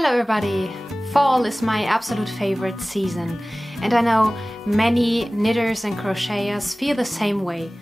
Hello everybody! Fall is my absolute favorite season and I know many knitters and crocheters feel the same way.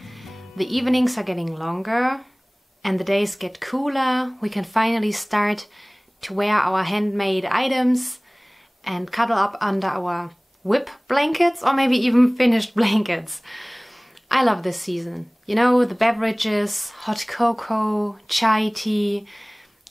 The evenings are getting longer and the days get cooler. We can finally start to wear our handmade items and cuddle up under our WIP blankets or maybe even finished blankets. I love this season. You know, the beverages, hot cocoa, chai tea.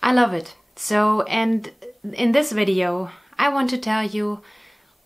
I love it. So, and in this video, I want to tell you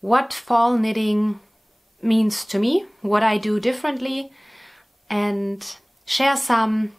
what fall knitting means to me, what I do differently, and share some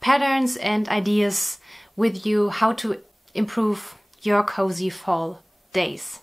patterns and ideas with you how to improve your cozy fall days.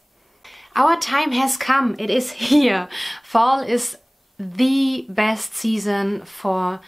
Our time has come, it is here. Fall is the best season for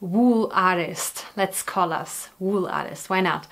wool artists, let's call us wool artists, why not?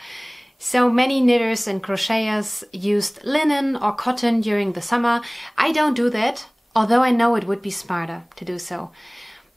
So many knitters and crocheters used linen or cotton during the summer. I don't do that, although I know it would be smarter to do so.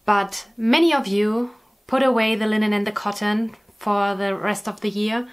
But many of you put away the linen and the cotton for the rest of the year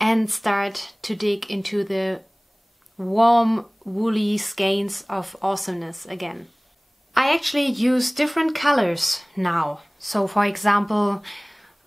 and start to dig into the warm woolly skeins of awesomeness again. I actually use different colors now. So for example,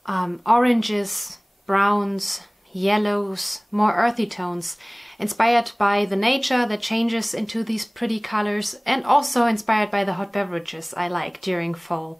um, oranges, browns, yellows, more earthy tones, inspired by the nature that changes into these pretty colors and also inspired by the hot beverages I like during fall.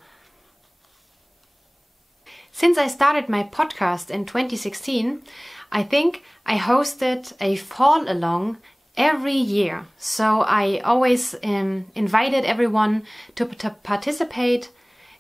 Since I started my podcast in 2016, I think I hosted a fall along every year. So I always um, invited everyone to, to participate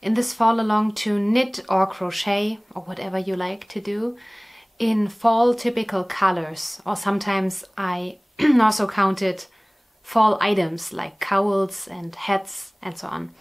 in this fall along to knit or crochet or whatever you like to do in fall typical colors or sometimes I also counted fall items like cowls and hats and so on.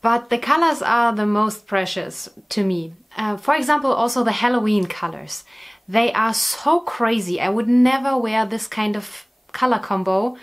But the colors are the most precious to me. Uh, for example, also the Halloween colors. They are so crazy. I would never wear this kind of color combo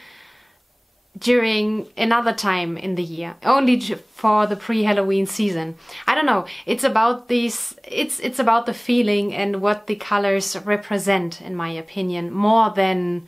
during another time in the year only for the pre-halloween season. I don't know. It's about these it's it's about the feeling and what the colors represent in my opinion more than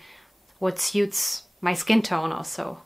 what suits my skin tone or so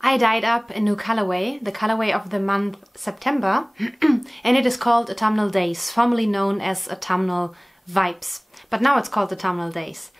i dyed up a new colorway the colorway of the month september and it is called autumnal days formerly known as autumnal vibes but now it's called autumnal days.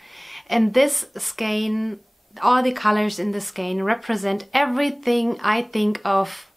And this skein all the colors in the skein represent everything I think of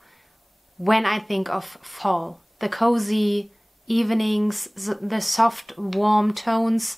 when I think of fall. The cozy evenings, the soft warm tones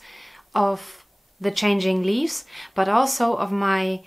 of the changing leaves, but also of my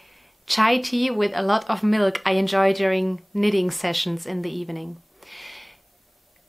chai tea with a lot of milk I enjoy during knitting sessions in the evening.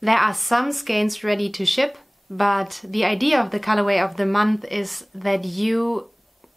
There are some skeins ready to ship, but the idea of the colorway of the month is that you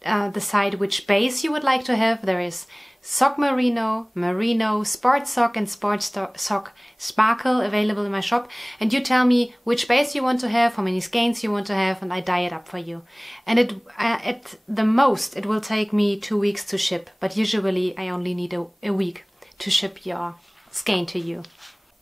uh, decide which base you would like to have. There is sock merino, merino, sport sock and sport sock sparkle available in my shop. And you tell me which base you want to have, how many skeins you want to have, and I dye it up for you. And it, uh, at the most, it will take me two weeks to ship, but usually I only need a, a week to ship your skein to you.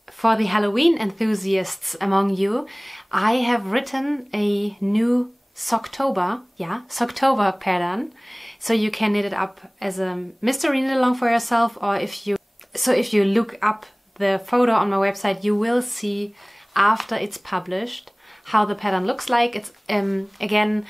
For the Halloween enthusiasts among you, I have written a new Socktober, yeah, Socktober pattern. So you can knit it up as a mystery knit along for yourself or if you, so if you look up the photo on my website, you will see after it's published how the pattern looks like. It's um, again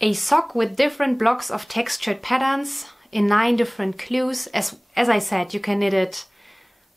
a sock with different blocks of textured patterns in nine different clues. As, as I said, you can knit it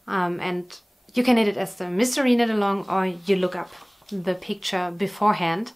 um, and you can knit it as the mystery knit along or you look up the picture beforehand.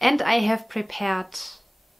And I have prepared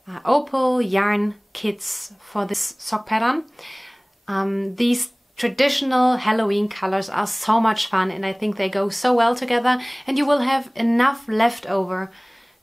uh, opal yarn kits for this sock pattern. Um, these traditional Halloween colors are so much fun and I think they go so well together and you will have enough left over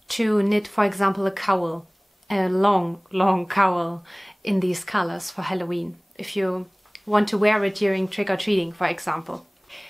to knit, for example, a cowl, a long, long cowl in these colors for Halloween if you want to wear it during trick-or-treating, for example.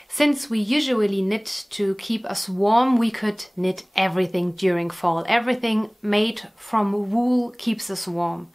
Since we usually knit to keep us warm, we could knit everything during fall. Everything made from wool keeps us warm.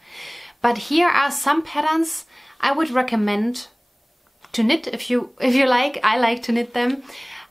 But here are some patterns I would recommend to knit if you if you like. I like to knit them.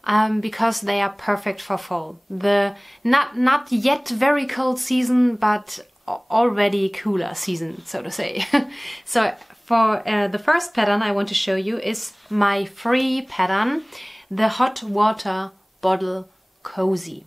Um, because they are perfect for fall. The not not yet very cold season, but already cooler season, so to say. so for uh, the first pattern I want to show you is my free pattern, the hot water bottle cozy.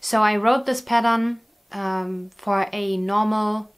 So I wrote this pattern um, for a normal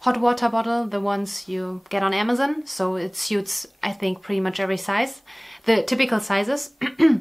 hot water bottle, the ones you get on Amazon. So it suits, I think, pretty much every size, the typical sizes.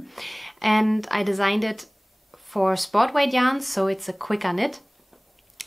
and I designed it for sport weight yarns, so it's a quicker knit.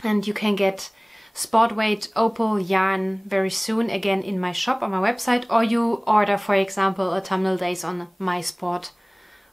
And you can get sport weight opal yarn very soon again in my shop on my website, or you order, for example, autumnal days on my sport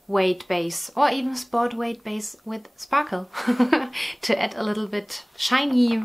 weight base or even sport weight base with sparkle to add a little bit shiny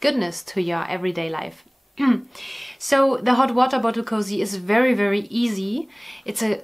goodness to your everyday life. so the hot water bottle cozy is very very easy. It's a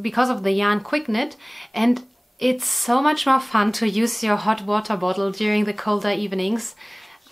because of the yarn quick knit and it's so much more fun to use your hot water bottle during the colder evenings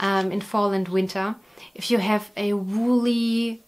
um, in fall and winter if you have a woolly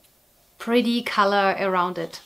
pretty color around it.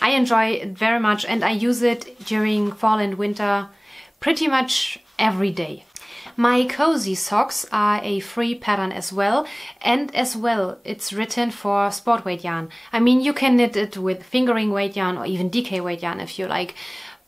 I enjoy it very much and I use it during fall and winter pretty much every day. My cozy socks are a free pattern as well and as well it's written for sport weight yarn. I mean you can knit it with fingering weight yarn or even DK weight yarn if you like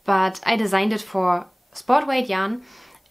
but I designed it for sport weight yarn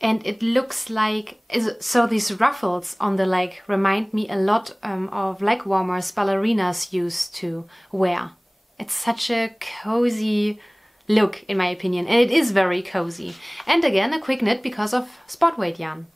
and it looks like so these ruffles on the leg remind me a lot um, of leg warmers ballerinas used to wear. It's such a cozy look in my opinion and it is very cozy. And again a quick knit because of sport weight yarn.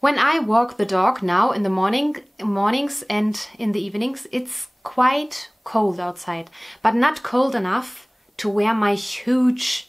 When I walk the dog now in the morning, mornings and in the evenings, it's quite cold outside, but not cold enough to wear my huge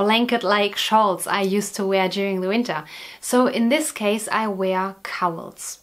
blanket-like shawls I used to wear during the winter. So in this case I wear cowls.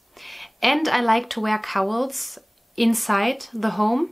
And I like to wear cowls inside the home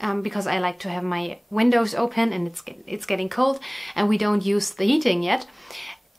um, because I like to have my windows open and it's, it's getting cold and we don't use the heating yet.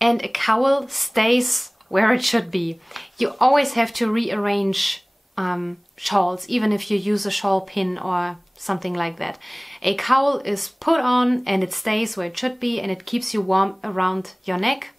And a cowl stays where it should be. You always have to rearrange um, shawls, even if you use a shawl pin or something like that. A cowl is put on and it stays where it should be and it keeps you warm around your neck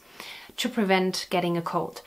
to prevent getting a cold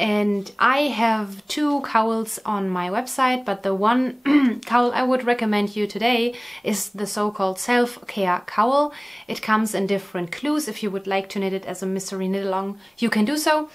and I have two cowls on my website but the one cowl I would recommend you today is the so-called self-care cowl. It comes in different clues. If you would like to knit it as a mystery knit along you can do so.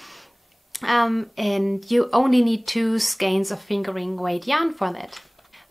Um, and you only need two skeins of fingering weight yarn for that.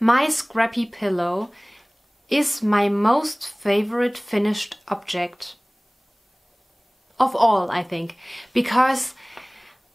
My scrappy pillow is my most favorite finished object of all I think because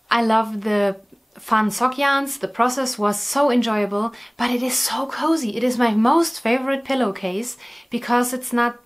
I love the fun sock yarns. The process was so enjoyable, but it is so cozy. It is my most favorite pillowcase because it's not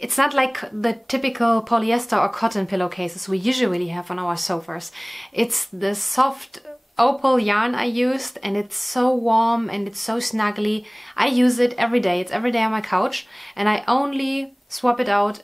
it's not like the typical polyester or cotton pillowcases we usually have on our sofas. It's the soft opal yarn I used and it's so warm and it's so snuggly. I use it every day. It's every day on my couch and I only swap it out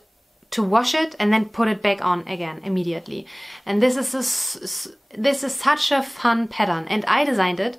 to wash it and then put it back on again immediately. And this is a, this is such a fun pattern and I designed it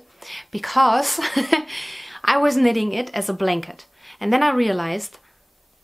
because I was knitting it as a blanket. And then I realized,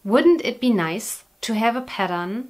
wouldn't it be nice to have a pattern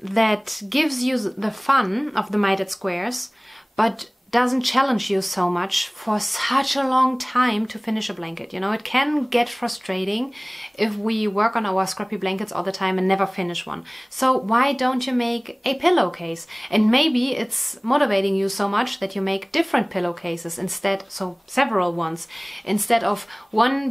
that gives you the fun of the mitered squares, but doesn't challenge you so much for such a long time to finish a blanket. You know, it can get frustrating if we work on our scrappy blankets all the time and never finish one. So why don't you make a pillowcase? And maybe it's motivating you so much that you make different pillowcases instead, so several ones, instead of one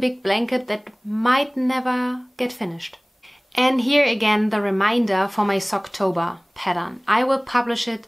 big blanket that might never get finished. And here again the reminder for my Socktober pattern. I will publish it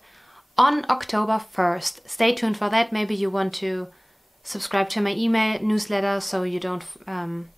on October 1st. Stay tuned for that. Maybe you want to subscribe to my email newsletter so you don't um,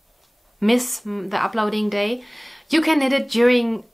miss the uploading day. You can knit it during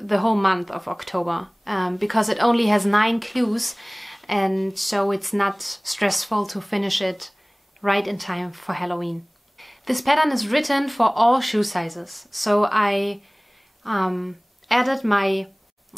the whole month of October um, because it only has nine clues and so it's not stressful to finish it right in time for Halloween. This pattern is written for all shoe sizes so I um, added my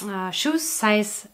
uh, shoe size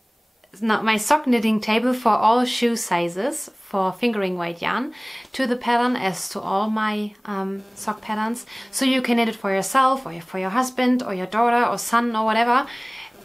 my sock knitting table for all shoe sizes for fingering weight yarn to the pattern as to all my um, sock patterns. So you can knit it for yourself or for your husband or your daughter or son or whatever.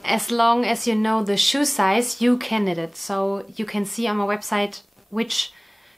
As long as you know the shoe size, you can knit it. So you can see on my website which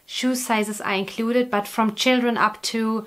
shoe sizes are included, but from children up to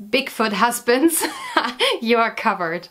Bigfoot husbands, you are covered.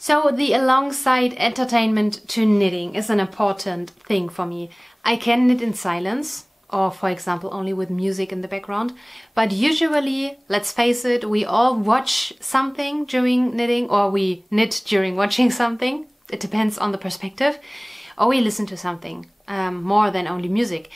So the alongside entertainment to knitting is an important thing for me. I can knit in silence, or for example only with music in the background, but usually, let's face it, we all watch something during knitting or we knit during watching something. It depends on the perspective. Or we listen to something um, more than only music.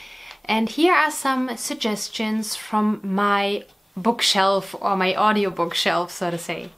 And here are some suggestions from my bookshelf or my audiobook shelf, so to say.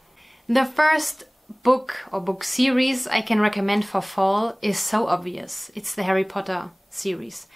The first book or book series I can recommend for fall is so obvious. It's the Harry Potter series.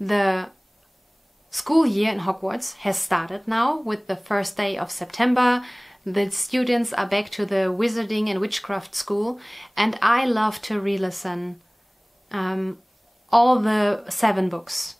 The school year in Hogwarts has started now with the first day of September. The students are back to the wizarding and witchcraft school, and I love to re listen um, all the seven books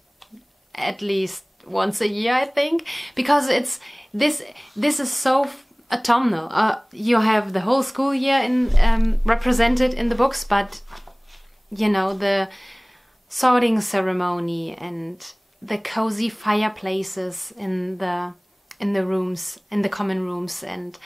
at least once a year, I think, because it's this. This is so autumnal. Uh, you have the whole school year in um, represented in the books, but you know the sorting ceremony and the cozy fireplaces in the in the rooms in the common rooms and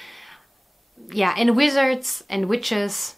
yeah and wizards and witches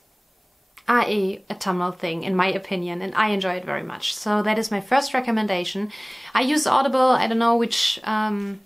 are a autumnal thing in my opinion and I enjoy it very much. So that is my first recommendation. I use Audible, I don't know which um,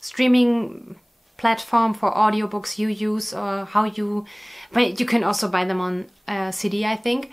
streaming platform for audiobooks you use or how you but you can also buy them on uh, CD I think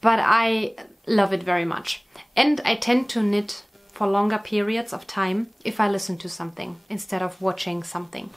but I love it very much and I tend to knit for longer periods of time if I listen to something instead of watching something.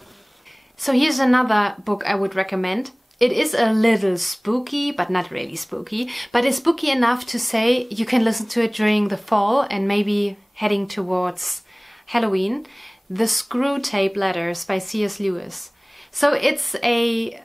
So here's another book I would recommend it is a little spooky, but not really spooky, but it's spooky enough to say you can listen to it during the fall and maybe heading towards Halloween. The Screwtape Letters by C.S. Lewis. So it's a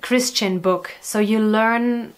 Christian book, so you learn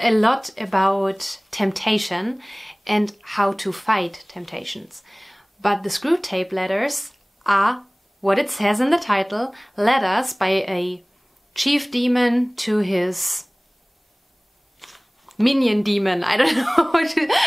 a lot about temptation and how to fight temptations. But the Screwtape Letters are what it says in the title letters by a chief demon to his minion demon. I don't know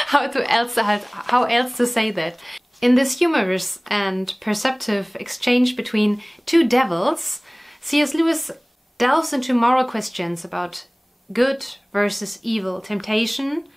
how to else how else to say that. In this humorous and perceptive exchange between two devils, C.S. Lewis delves into moral questions about good versus evil, temptation,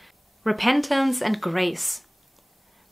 repentance, and grace.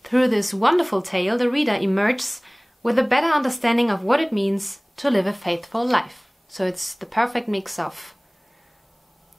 Through this wonderful tale, the reader emerges with a better understanding of what it means to live a faithful life. So it's the perfect mix of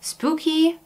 spooky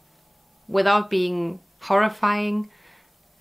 without being horrifying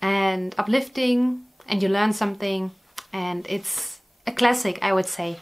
and uplifting and you learn something and it's a classic I would say.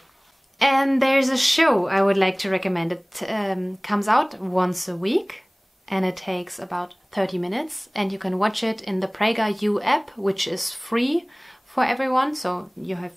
And there's a show I would like to recommend. It um, comes out once a week and it takes about 30 minutes and you can watch it in the PragerU app which is free for everyone so you have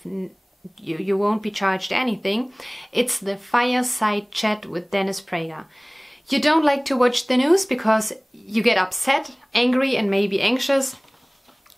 you, you won't be charged anything. It's the Fireside Chat with Dennis Prager. You don't like to watch the news because you get upset, angry, and maybe anxious.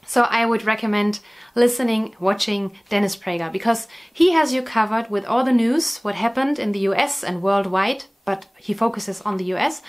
So I would recommend listening, watching Dennis Prager because he has you covered with all the news, what happened in the US and worldwide, but he focuses on the US.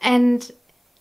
And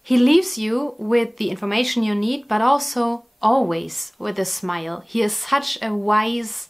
he leaves you with the information you need, but also always with a smile. He is such a wise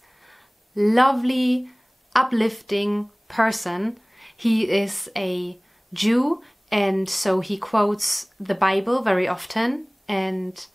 lovely, uplifting person. He is a Jew and so he quotes the Bible very often and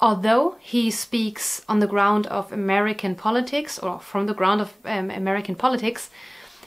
although he speaks on the ground of American politics or from the ground of um, American politics,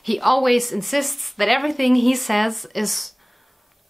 he always insists that everything he says is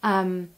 um,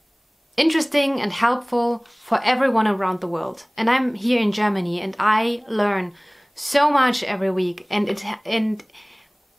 interesting and helpful for everyone around the world. And I'm here in Germany and I learn so much every week, and it and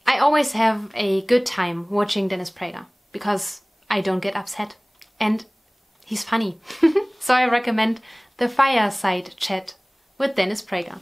I always have a good time watching Dennis Prager because I don't get upset, and he's funny. so I recommend the Fireside Chat with Dennis Prager.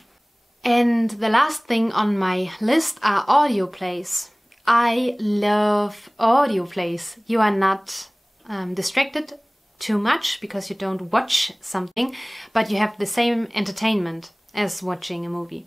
And the last thing on my list are audio plays. I love audio plays. You are not um, distracted too much because you don't watch something, but you have the same entertainment as watching a movie.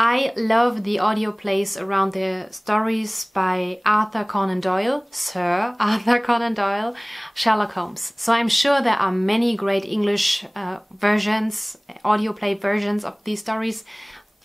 I love the audio plays around the stories by Arthur Conan Doyle, Sir Arthur Conan Doyle, Sherlock Holmes. So I'm sure there are many great English uh, versions, audio play versions of these stories.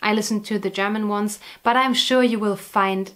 I listen to the German ones, but I'm sure you will find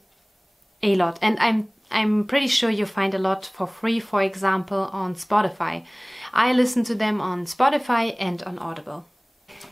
a lot. And I'm I'm pretty sure you find a lot for free, for example, on Spotify. I listen to them on Spotify and on Audible.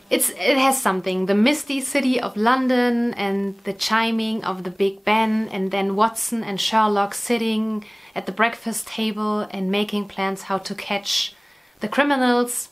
It's it has something. The misty city of London and the chiming of the Big Ben and then Watson and Sherlock sitting at the breakfast table and making plans how to catch the criminals.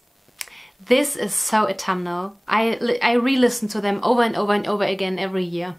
This is so autumnal. I I re-listen to them over and over and over again every year.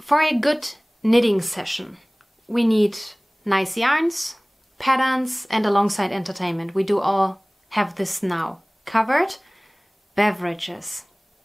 For a good knitting session, we need nice yarns, patterns and alongside entertainment. We do all have this now covered beverages.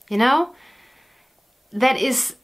You know? That is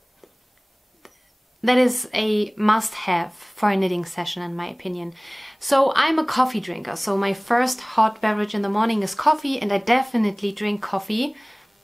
that is a must have for a knitting session in my opinion. So I'm a coffee drinker. So my first hot beverage in the morning is coffee and I definitely drink coffee,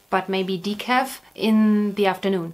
but maybe decaf in the afternoon.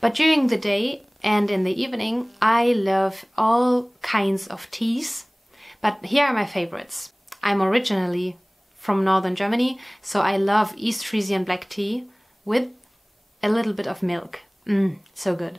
But during the day and in the evening, I love all kinds of teas. But here are my favorites. I'm originally from northern Germany. So I love East Frisian black tea with a little bit of milk. Mmm, so good.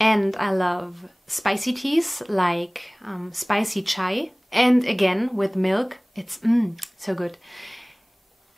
And I love spicy teas like um, spicy chai. And again, with milk, it's mmm, so good.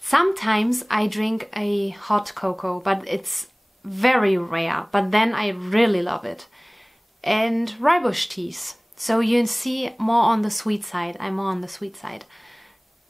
Sometimes I drink a hot cocoa, but it's very rare. But then I really love it. And rooibos teas. So you see more on the sweet side. I'm more on the sweet side.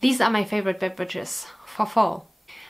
These are my favorite beverages for fall.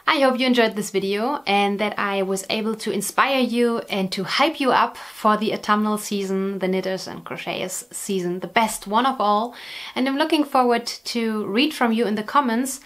I hope you enjoyed this video and that I was able to inspire you and to hype you up for the autumnal season, the knitters and crocheters season, the best one of all. And I'm looking forward to read from you in the comments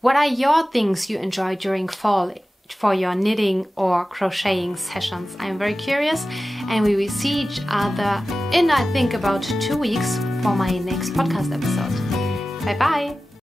what are your things you enjoy during fall for your knitting or crocheting sessions. I'm very curious and we will see each other in I think about two weeks for my next podcast episode. Bye bye!